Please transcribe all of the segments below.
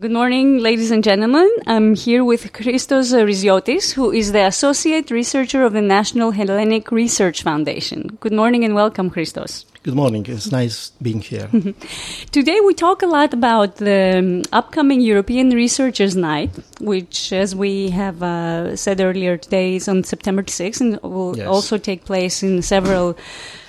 Good morning, ladies and gentlemen. I'm here with Christos Riziotis, who is the Associate Researcher of the National Hellenic Research Foundation. Good morning and welcome, Christos. Good morning. It's nice being here. Today we talk a lot about the um, upcoming European Researchers' Night, which, as we have uh, said earlier today, is on September 6th and will Yes. also take place in several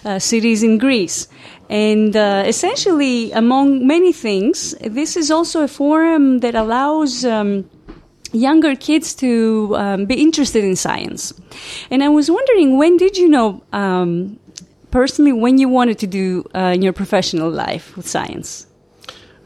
uh, cities in Greece. And uh, essentially, among many things, this is also a forum that allows. Um, younger kids to um, be interested in science. And I was wondering, when did you know um, personally when you wanted to do uh, in your professional life with science?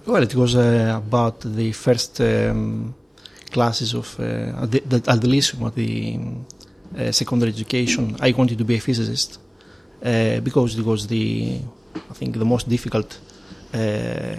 Well, it was uh, about the first um, classes of uh, at, the, at the Lyceum, at the uh, secondary education. I wanted to be a physicist uh, because it was the, I think, the most difficult uh, uh,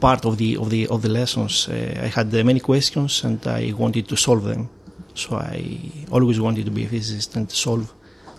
part of the of the of the lessons. Uh, I had many questions and I wanted to solve them. So I always wanted to be a physicist and solve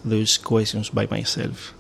those questions by myself.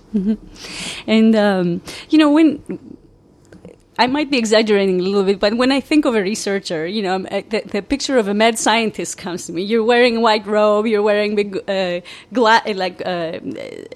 And um, you know when. I might be exaggerating a little bit, but when I think of a researcher, you know, uh, the, the picture of a mad scientist comes to me. You're wearing a white robe, you're wearing big, uh, gla- like uh,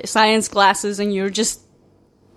science glasses, and you're just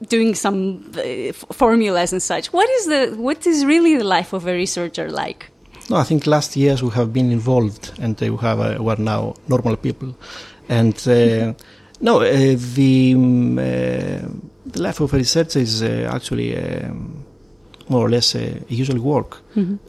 doing some uh, f- formulas and such. What is the what is really the life of a researcher like? No, I think last years we have been involved and uh, we have uh, we are now normal people, and uh, no, uh, the um, uh, the life of a researcher is uh, actually um, more or less uh, usual work.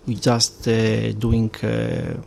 We just uh, doing uh,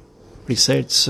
research,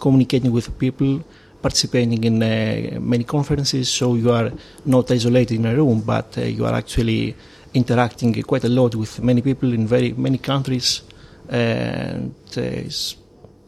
communicating with people, participating in uh, many conferences. So you are not isolated in a room, but uh, you are actually interacting quite a lot with many people in very many countries, and uh,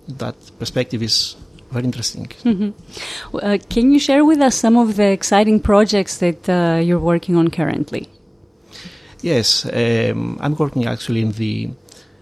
that perspective is very interesting. Uh, can you share with us some of the exciting projects that uh, you're working on currently? Yes, um, I'm working actually in the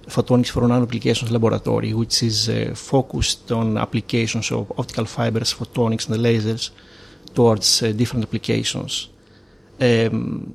Photonics for Nano Applications Laboratory, which is uh, focused on applications of optical fibers, photonics, and lasers towards uh, different applications. Um,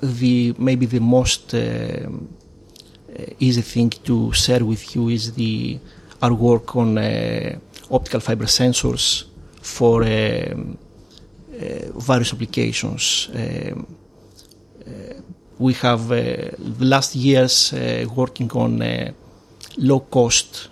the maybe the most uh, easy thing to share with you is the our work on uh, optical fiber sensors for um, uh, various applications. Um, we have uh, the last years uh, working on uh, low cost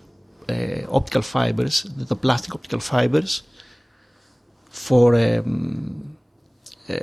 uh, optical fibers, the plastic optical fibers, for um, uh,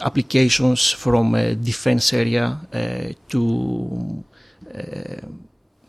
applications from uh, defense area to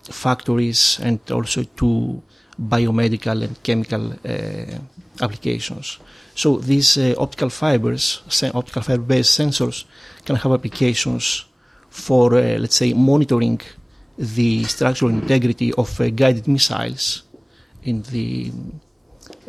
factories and also to biomedical and chemical uh, applications. So these uh, optical fibers, optical fiber based sensors can have applications for, uh, let's say, monitoring the structural integrity of guided missiles in the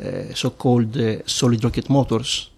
uh, so-called uh, solid rocket motors,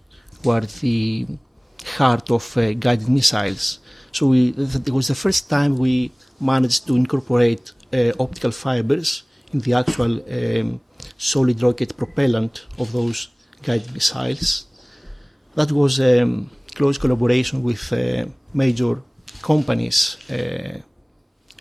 were the heart of uh, guided missiles. So we, th- it was the first time we managed to incorporate optical fibers the actual um, solid rocket propellant of those guided missiles. That was a um, close collaboration with uh, major companies uh,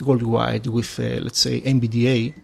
worldwide, with uh, let's say MBDA,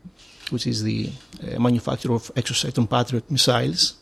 which is the uh, manufacturer of Exocet and Patriot missiles.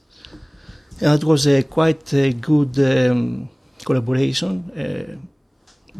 And it was a quite a good um, collaboration, uh,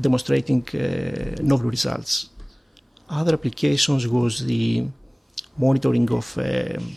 demonstrating uh, novel results. Other applications was the monitoring of um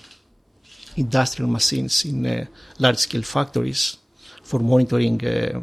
industrial machines in uh, large-scale factories for monitoring uh,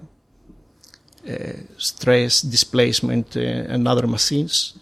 uh, stress, displacement, and other machines.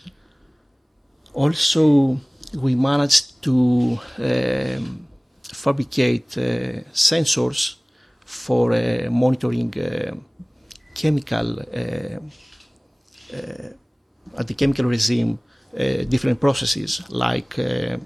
Also, we managed to um, fabricate uh, sensors for uh, monitoring uh, chemical at the chemical regime different processes like uh,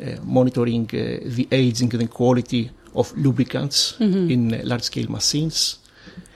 uh, monitoring uh, the aging and the quality of lubricants in uh, large scale machines.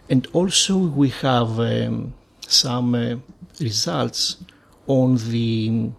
And also we have um, some uh, results on the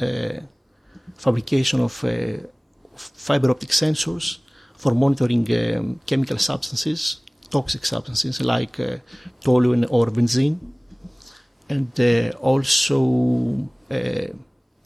uh, fabrication of uh, fiber optic sensors for monitoring um, chemical substances, toxic substances like uh, toluene or benzene, and uh, also uh,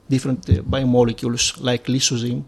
different uh, biomolecules like lysozyme,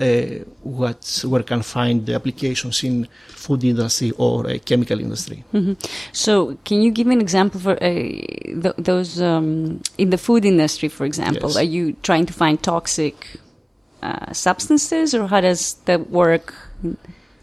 uh, what where can find applications in food industry or uh, chemical industry. So, can you give me an example for uh, th- those um, in the food industry, for example? Yes. Are you trying to find toxic uh, substances, or how does that work?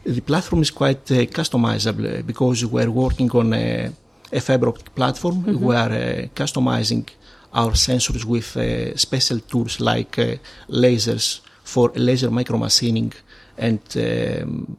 The platform is quite uh, customizable uh, because we're working on a, a fiber optic platform. We are uh, customizing our sensors with uh, special tools like uh, lasers for laser micromachining and um,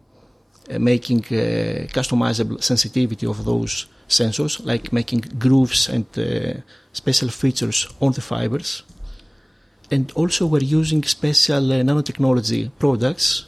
uh, making uh, customizable sensitivity of those sensors, like making grooves and uh, special features on the fibers. And also, we're using special nanotechnology products,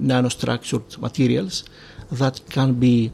nanostructured materials that can be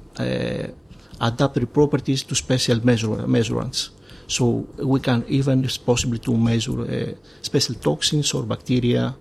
adapted properties to special measure- measurements. So we can even, it's possible to measure uh, special toxins or bacteria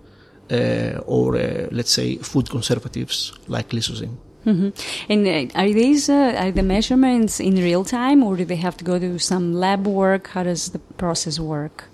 uh, or, uh, let's say, food conservatives like lysozyme. hmm And uh, are these uh, are the measurements in real time, or do they have to go to some lab work? How does the process work?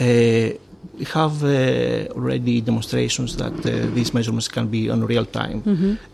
Uh, we have uh, already demonstrations that uh, these measurements can be on real time.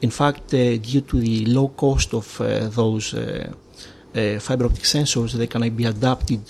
In fact, uh, due to the low cost of those fiber optic sensors, they can be adapted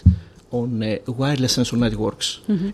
on uh, wireless sensor networks,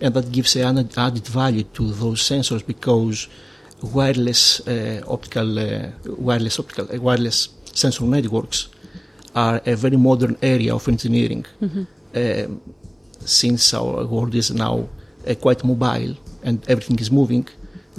and that gives an added- value to those sensors because wireless uh, optical, uh, wireless optical, uh, wireless sensor networks are a very modern area of engineering. Um, since our world is now uh, quite mobile and everything is moving,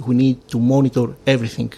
we need to monitor everything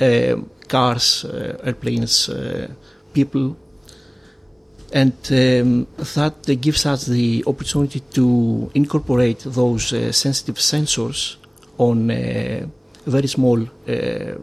Um, cars, uh, airplanes, uh, people. And um, that gives us the opportunity to incorporate those uh, sensitive sensors on uh, very small uh,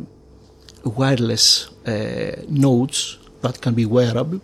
wireless uh, nodes that can be wearable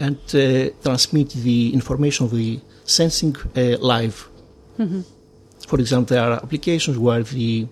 and uh, transmit the information of the sensing uh, live. For example, there are applications where the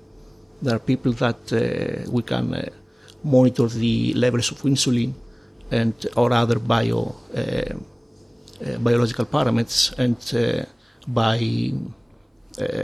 there are people that we can monitor the levels of insulin and or other bio uh, uh, biological parameters, and uh, by uh,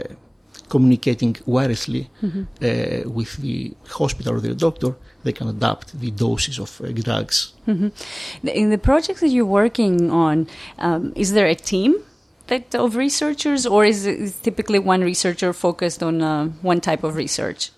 communicating wirelessly uh, with the hospital or the doctor, they can adapt the doses of uh, drugs. In the projects that you're working on, um, is there a team that of researchers, or is it typically one researcher focused on uh, one type of research?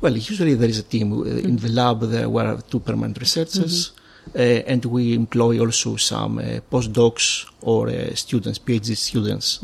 Well, usually there is a team uh, in the lab. There were two permanent researchers, uh, and we employ also some uh, postdocs or uh, students, PhD students.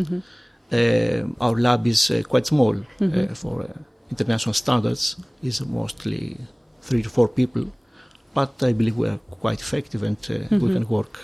Uh, our lab is uh, quite small uh, for uh, international standards. is mostly three to four people, but I believe we are quite effective and uh, we can work.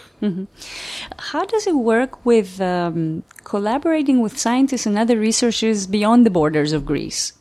How does it work with um, collaborating with scientists and other researchers beyond the borders of Greece?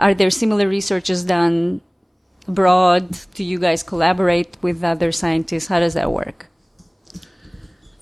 Are there similar researches done abroad? Do you guys collaborate with other scientists? How does that work?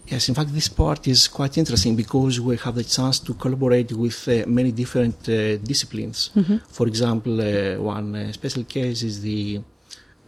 Yes, in fact, this part is quite interesting because we have the chance to collaborate with uh, many different uh, disciplines. For example, uh, one uh, special case is the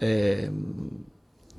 um,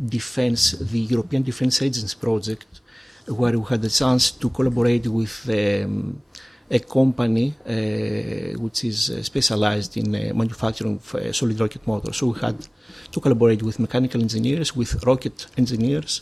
defense, the European Defense Agency project, where we had the chance to collaborate with um, a company uh, which is uh, specialized in uh, manufacturing of solid rocket motors. So we had to collaborate with mechanical engineers, with rocket engineers,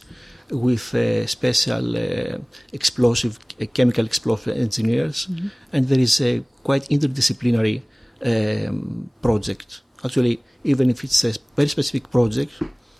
with uh, special uh, explosive, uh, chemical explosive engineers, and there is a quite interdisciplinary um, project. Actually, even if it's a very specific project,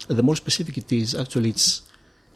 the more specific it is, actually it's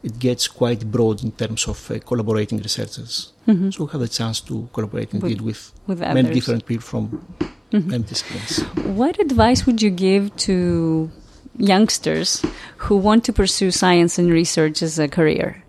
it gets quite broad in terms of uh, collaborating researchers. So we have a chance to collaborate indeed with, with many others. different people from many disciplines. What advice would you give to youngsters who want to pursue science and research as a career?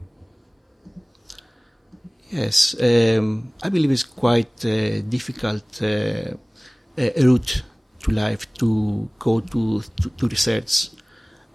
Yes, um, I believe it's quite uh, difficult uh, uh, route to life to go to to, to research.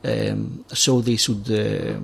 Um, so they should uh,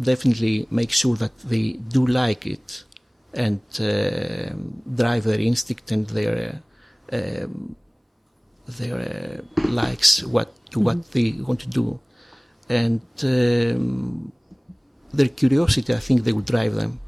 definitely make sure that they do like it and uh, drive their instinct and their uh, um, their uh, likes, what what they want to do, and um, their curiosity. I think they will drive them.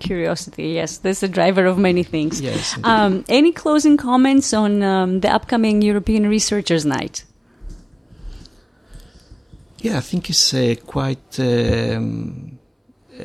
Curiosity, yes, that's the driver of many things. Yes. Um, any closing comments on um, the upcoming European Researchers' Night? Yeah, I think it's uh, quite um, uh,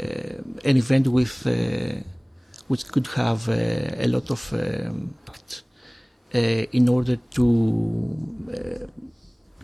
an event with uh, which could have uh, a lot of um, impact, in order to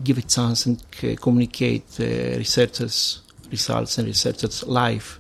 give a chance and communicate researchers' results and researchers' life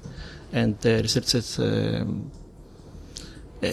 and researchers um,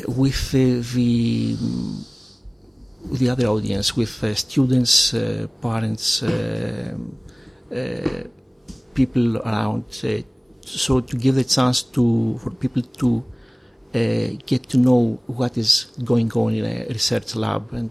with uh, the the other audience, with uh, students, uh, parents. Uh, people around. Uh, so to give the chance to for people to uh, get to know what is going on in a research lab, and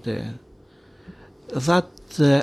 that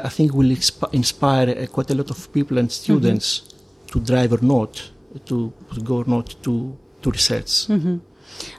I think will inspire quite a lot of people and students to drive or not, to, to go or not to to research.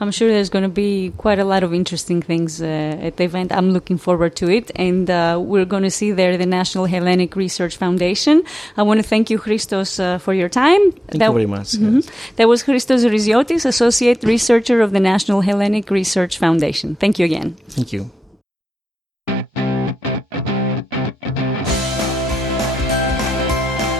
I'm sure there's going to be quite a lot of interesting things uh, at the event. I'm looking forward to it. And uh, we're going to see there the National Hellenic Research Foundation. I want to thank you, Christos, uh, for your time. Thank That- you very much. Mhm. yes. That was Christos Riziotis, Associate Researcher of the National Hellenic Research Foundation. Thank you again. Thank you.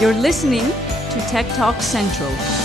You're listening to Tech Talk Central.